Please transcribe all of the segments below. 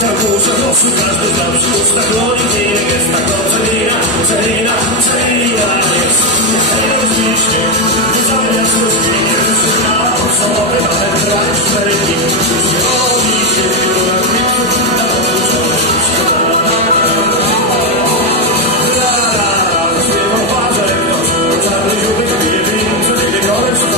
Una cosa no to dos absoluts, t'acloni, mira aquesta cosa, mira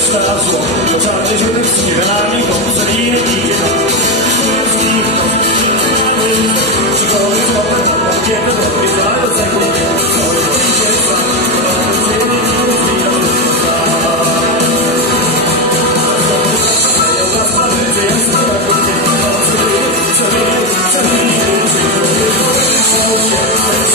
Stars, one more time.